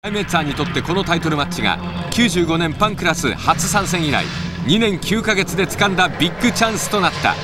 ガイメッツァーにとってこのタイトルマッチが95年パンクラス初参戦以来2年9ヶ月で掴んだビッグチャンスとなった。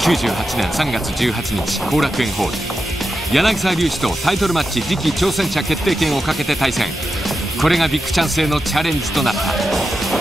98年3月18日後楽園ホール。柳沢隆史とタイトルマッチ次期挑戦者決定権をかけて対戦。これがビッグチャンスへのチャレンジとなった。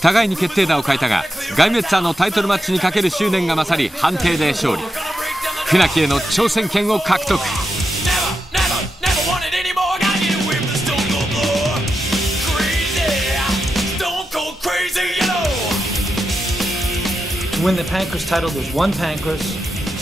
互いに決定打を変えたがガイメッツァーのタイトルマッチにかける執念が勝り判定で勝利船木への挑戦権を獲得 To win the Pancras title, there's one Pancras.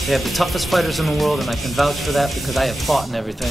They have the toughest fighters in the world, and I can vouch for that because I have fought in everything.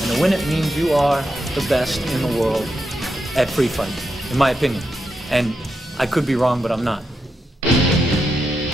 And to win it means you are the best in the world at free fight, in my opinion. And I could be wrong, but I'm not.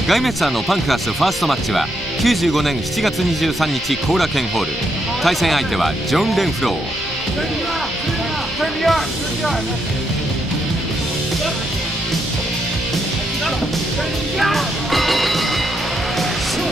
ガイメッツァーのパンクラスファーストマッチは95年7月23日後楽園ホール。対戦相手はジョン・レンフロー。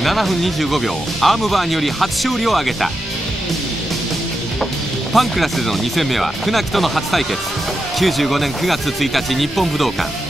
7分25秒アームバーにより初勝利を挙げた。パンクラスでの2戦目は船木との初対決。95年9月1日日本武道館。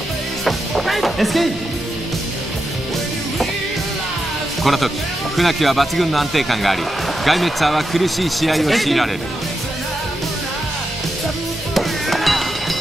この時船木は抜群の安定感がありガイメッツァーは苦しい試合を強いられる。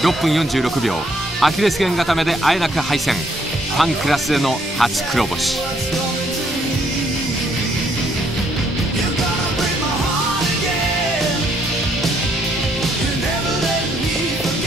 6分46秒アキレス腱固めであえなく敗戦。パンクラスでの初黒星。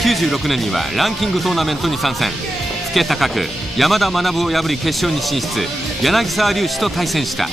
96年にはランキングトーナメントに参戦。助高く山田学を破り決勝に進出柳沢隆史と対戦した。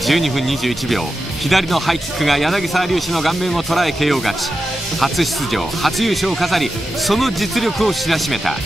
12分21秒左のハイキックが柳沢隆史の顔面を捉え KO 勝ち初出場初優勝を飾りその実力を知らしめた。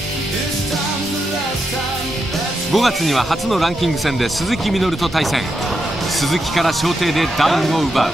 5月には初のランキング戦で鈴木みのると対戦。鈴木から小艇でダウンを奪う。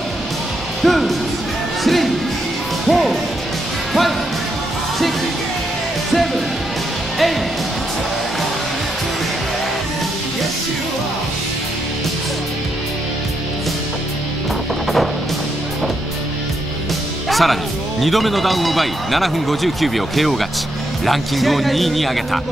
2度目のダウンを奪い7分59秒 KO 勝ち。ランキングを2位に上げた。9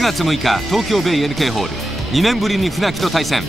月6日東京ベイ NK ホール。2年ぶりに船木と対戦。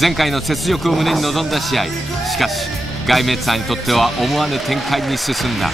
前回の雪辱を胸に臨んだ試合。しかしガイメッツァーにとっては思わぬ展開に進んだ。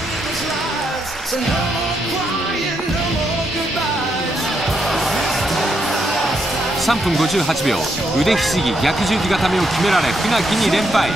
3分58秒腕ひしぎ逆十字固めを決められ船木に連敗「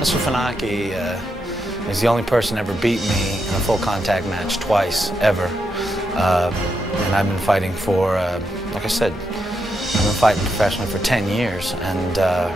Mr. Funaki uh, is the only person ever beat me in a full contact match twice ever. Uh, and I've been fighting for, uh, like I said, I've been fighting professionally for 10 years. And uh,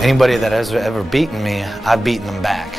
anybody that has ever beaten me, I've beaten them back.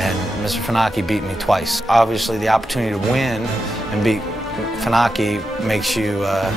And Mr. Funaki beat me twice. Obviously, the opportunity to win and beat Funaki makes you uh,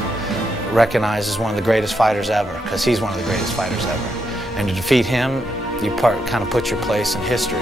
recognized as one of the greatest fighters ever, because he's one of the greatest fighters ever. And to defeat him, you part, kind of put your place in history.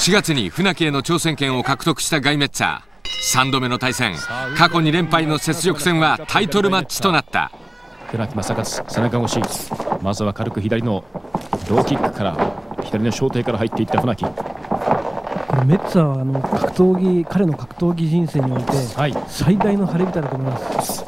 4月に船木への挑戦権を獲得したガイメッツァー。3度目の対戦。過去2連敗の雪辱戦はタイトルマッチとなった。船木正勝背中越しまずは軽く左のローキックから左の小艇から入っていった船木。これメッツァーはあの格闘技彼の格闘技人生においてはい。最大の晴れ舞台だと思います。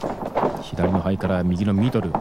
左の肺から右のミドル。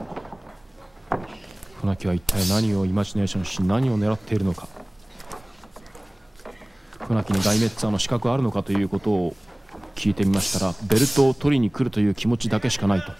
船木は一体何をイマジネーションし何を狙っているのか船木に大メッツァーの資格あるのかということを聞いてみましたらベルトを取りに来るという気持ちだけしかないと。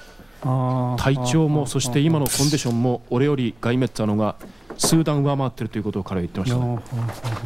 体調もそして今のコンディションも俺よりガイメッツァーの方が数段上回っているということを彼は言ってましたね。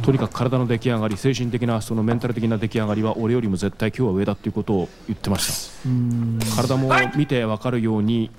とにかく体の出来上がり精神的なそのメンタル的な出来上がりは俺よりも絶対今日は上だということを言ってました。体も見て分かるように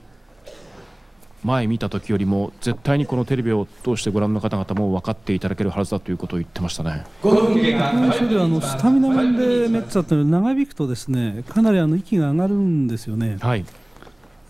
前見た時よりも絶対にこのテレビを通してご覧の方々も分かっていただけるはずだということを言ってましたね。ではあのスタミナ面でメッツァっていうのは長引くとですねかなりあの息が上がるんですよね。はい。で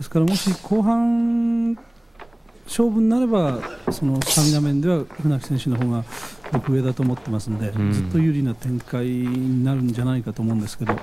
すからもし後半勝負になればそのスタミナ面では船木選手の方が僕上だと思ってますので、ん。ずっと有利な展開になるんじゃないかと思うんですけど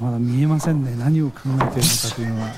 まだ見えませんね。何を考えているのかというのは。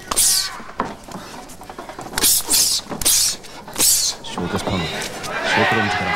ショートスパンショートレンジから。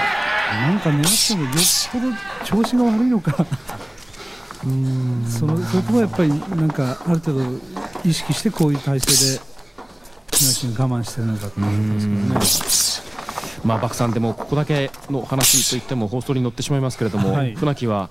なんか狙ってもよっぽど調子が悪いのか。そのそこはやっぱりなんかある程度意識してこういう体勢で船木が我慢してるのかと思うんですけどね。まあ、爆さんでもここだけの話といっても放送に乗ってしまいますけれども、はい。船木は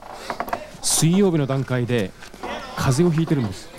水曜日の段階で風邪をひいてるんです。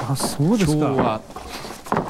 あそうですか。今日は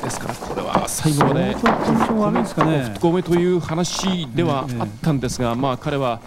ですからこれは最後まで相当コンディション悪いんですかね。2個目という話ではあったんですが、まあ彼は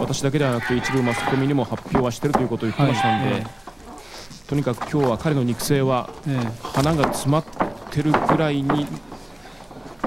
私だけではなくて一部マスコミにも発表はしてるということを言ってましたんで、とにかく今日は彼の肉声はええ。花が詰まってるぐらいに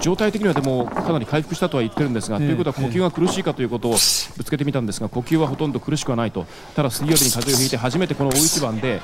状態的にはでもかなり回復したとは言ってるんですが、ええということは呼吸が苦しいかということをぶつけてみたんですが呼吸はほとんど苦しくはないと。ただ水曜日に風邪をひいて初めてこの大一番で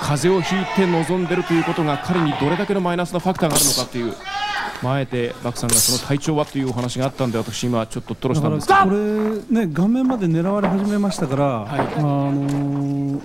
風邪をひいて臨んでるということが彼にどれだけのマイナスなファクターがあるのかという、まあ、あえてバクさんがその体調はというお話があったんで私今ちょっとトロしたんですこれね顔面まで狙われ始めましたから、あのー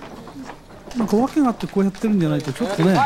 なんか訳があってこうやってるんじゃないとちょっとね、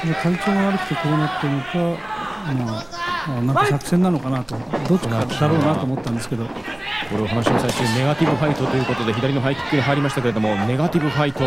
体調が悪くてこうなってるのか、まあ、あなんか作戦なのかなと、どっちかだろうなと思ったんですけど、これお話の最中ネガティブファイトということで左のハイキックに入りましたけれどもネガティブファイト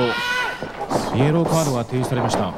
イエローカードが提示されました。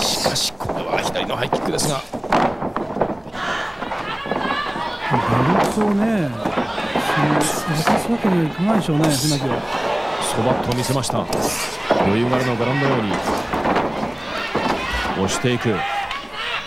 しかしこれは左のハイキックですが。ベルトをね、その渡すわけにはいかないでしょうね、船木は。そばっと見せました。余裕があるのをご覧のように押していく。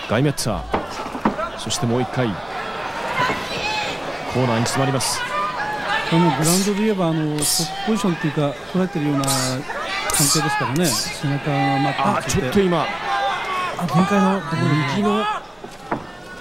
ガイメッツァー。そしてもう一回。コーナーに詰まります。あのグラウンドで言えばあのトップポジションっていうか取られてるような関係ですからね。背中がまああちょっと今。あ前回のところ右の。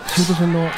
シュート戦の。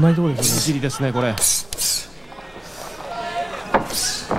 同じところですよじりですねこれ。ね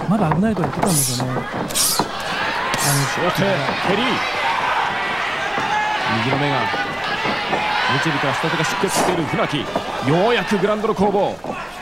まだ危ないと言ってたんですよね。小手蹴り右の目が日々から下手が出血している船木。ようやくグラウンドの攻防。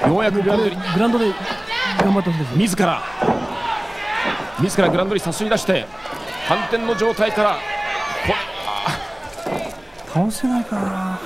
ようやくグラウンドにグラウンドで頑張っです。自ら自らグラウンドに誘い出して反転の状態から倒せないかな。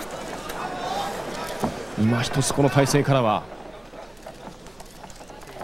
今一つこの体勢からは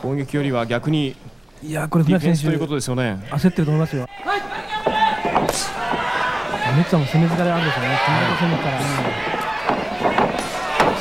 攻撃よりは逆にいやこれということですよね。焦ってると思いますよメッツァも攻め疲れあるんですよねこの後攻めたら、し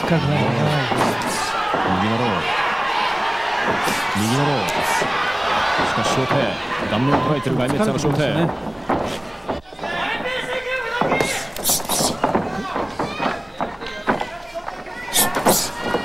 っかりとないといかないです右のロー右のロー。しかし小手顔面を捉えている外面の小手、ね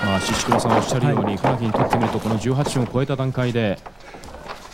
まあ、宍倉さんおっしゃるように、船木にとってみるとこの18分を超えた段階で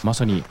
まさに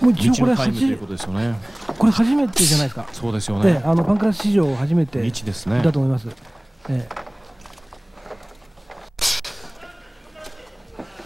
もう一応これ未知のタイムという初ことですよねこれ初めてじゃないですか。そうですよでねあのパンクラス史上初めてだと思います、ええ。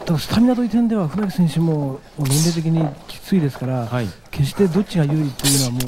だからスタミナという点では船木選手も年齢的にきついですから、はい。決してどっちが有利というのはもう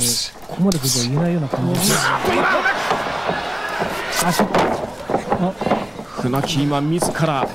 ここまで来るとは言えないような感じです。あちょっと船木今自ら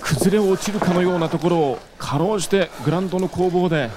崩れ落ちるかのようなところをかろうじてグラウンドの攻防で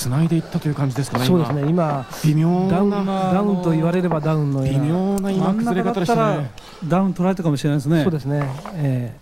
繋いでいったという感じですかねそうですね今。今微妙なダウンダウンと言われればダウンのよう微な妙な今崩れ方でしたねダウン取られたかもしれないですね。そうですね、え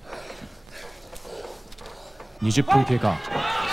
20分経過。え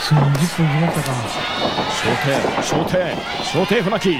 ついに20分来ましたか小手小手小手船木。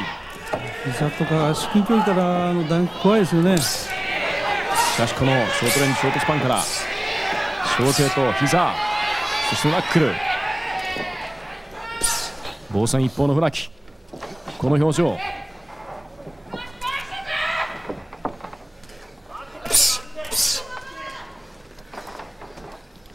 膝とか至近距離からのダンク怖いですよね。しかしこのショートレンジショートスパンから。小手と膝。そしてナックル防戦一方の船木。この表情。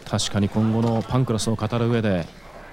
確かに今後のパンクラスを語る上で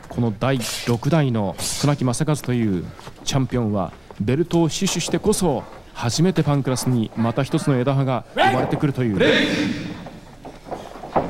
この第6代の船木正和というチャンピオンはベルトを死守してこそ初めてパンクラスにまた一つの枝葉が生まれてくるという。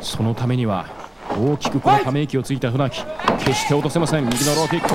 そのためには大きくこのため息をついた船木。決して落とせません。右のローキック。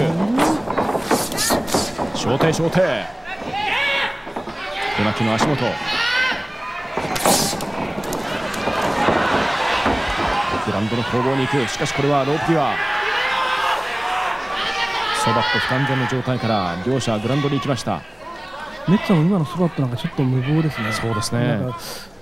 小手小手。船木の足元。グラウンドの攻防に行く。しかしこれはロープ際ソバット不完全の状態から両者グラウンドに行きました。メッツァも今のスバットなんかちょっと無謀ですね。そうですね。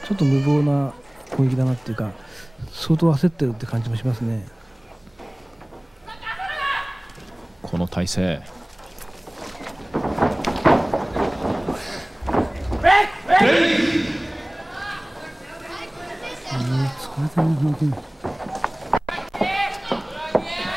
ちょっと無謀な攻撃だなっていうか相当焦ってるって感じもしますね。この体勢。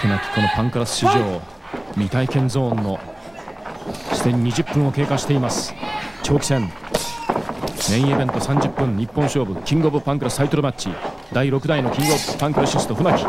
船木このパンクラス史上未体験ゾーンのすでに20分を経過しています。長期戦メインイベント30分日本勝負キングオブパンクラスタイトルマッチ。第6代のキングオブパンクラシスト船木。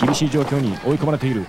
厳しい状況に追い込まれている。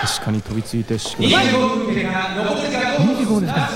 確かに飛びついてしか。し25ですか。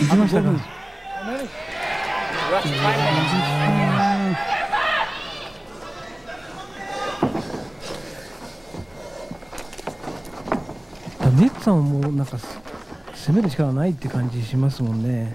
行きましたかネッツさんはもうなんか攻める力ないって感じしますもんね。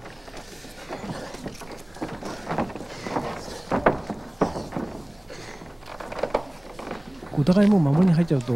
お互いもう守りに入っちゃうと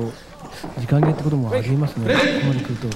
時間切れってこともありますね。ここまで来ると。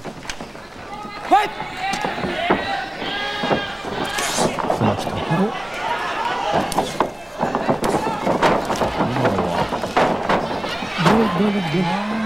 今のは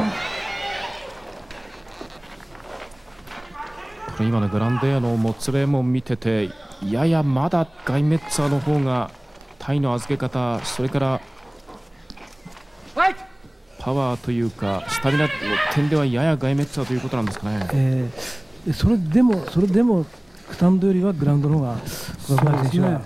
どれどれどれこれ今のグランドエアのもつれも見ててややまだガイメッツァーの方が体の預け方それからパワーというかスタミナの点ではややガイメッツァーということなんですかね。えーでそれでもそれでもスタンドよりはグラウンドの方が選手は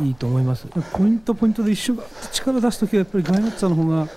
いいと思います。ポイントポイントで一緒力出すときはやっぱりガイメッツァの方が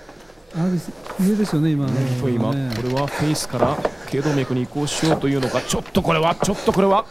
あれです上ですよね今。のと今ねこれはフェイスから頸動脈に移行しようというのか。ちょっとこれはちょっとこれは。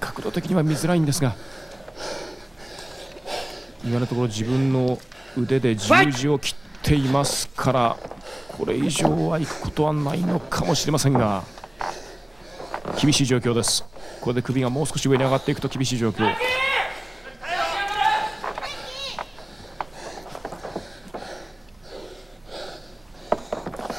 角度的には見づらいんですが。今のところ自分の腕で十字を切っていますからこれ以上は行くことはないのかもしれませんが。厳しい状況です。これで首がもう少し上に上がっていくと厳しい状況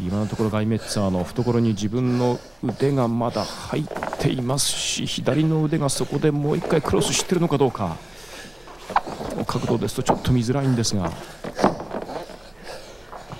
今のところガイメッツァーの懐に自分の腕がまだ入っていますし左の腕がそこでもう一回クロスしてるのかどうか。この角度ですとちょっと見づらいんですが。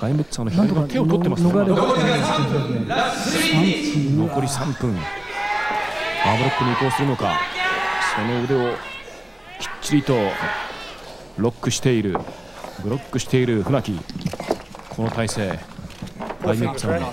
ガイメッツァーの左の手を取ってますね。残り3分。アーブロックに移行するのか。その腕をきっちりとロックしている。ブロックしている船木。この体勢ガイメッツァーの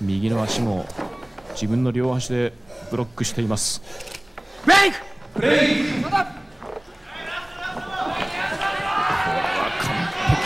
右の足も自分の両足でブロックしています。完璧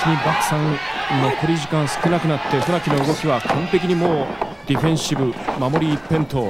にバクさん残り時間少なくなって船木の動きは完璧にもうディフェンシブ守り一辺倒。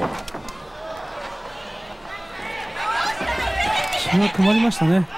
気が止まりましたね。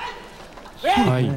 はい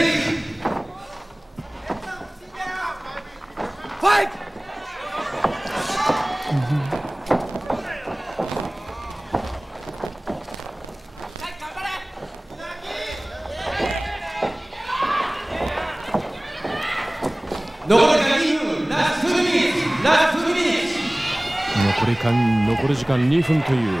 残り間残り時間2分という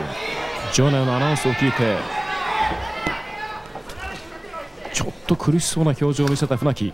場内のアナウンスを聞いてちょっと苦しそうな表情を見せた船木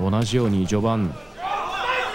同じように序盤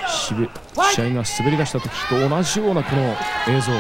試合が滑り出した時と同じようなこの映像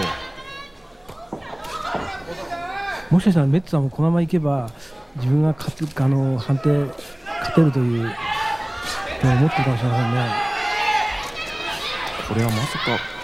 もしかしたらメッツさんもこのままいけば自分が勝つあの判定勝てるというのを思ってるかもしれませんね。これはまさか。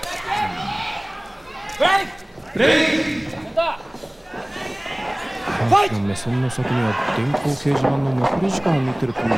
の目線の先には電光掲示板の残り時間を見てるというこ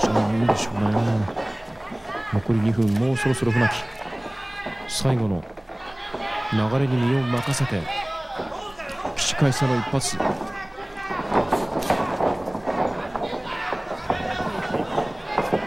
とじゃないんでしょうね。残り2分もうそろそろ船木。最後の流れに身を任せて起死回生の一発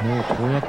もうこうやって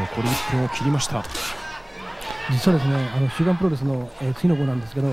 残り1分を切りました実はですねあの週刊プロレスの、えー次の号なんですけど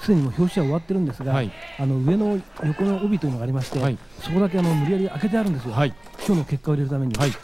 すでにもう表紙は終わってるんですが、はいあの上の横の帯というのがありまして、はいそこだけあの無理やり開けてあるんですよ、はい今日の結果を入れるために、はいで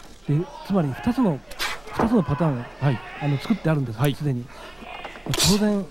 つまり2つの2つのパターンをはいあの作ってあるんですはいすで、に当然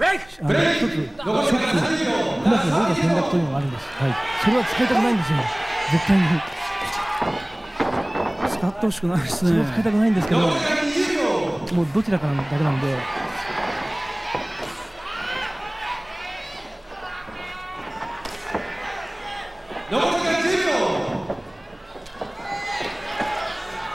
あの一つショック船木の王座転落というのがあるんです、はい。それは使いたくないんですよ。絶対に。使ってほしくないですね。使いたくないんですけど、もうどちらかだけなんで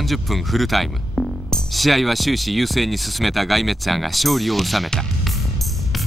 30分フルタイム。試合は終始優勢に進めたガイメッツァーが勝利を収めた。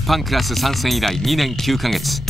パンクラス参戦以来2年9ヶ月。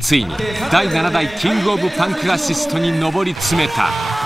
ついに第7代キングオブパンクラシストに上り詰めた。